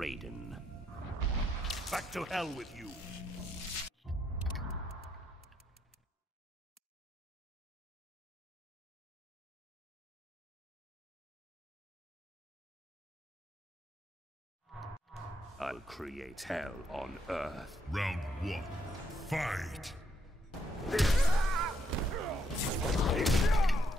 Raiden. Back to hell with you. I'll create hell on Earth. Round one. Fight!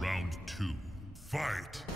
Round two. Fight!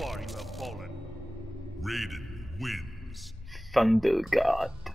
Far you have fallen. Raiden wins. Thunder God.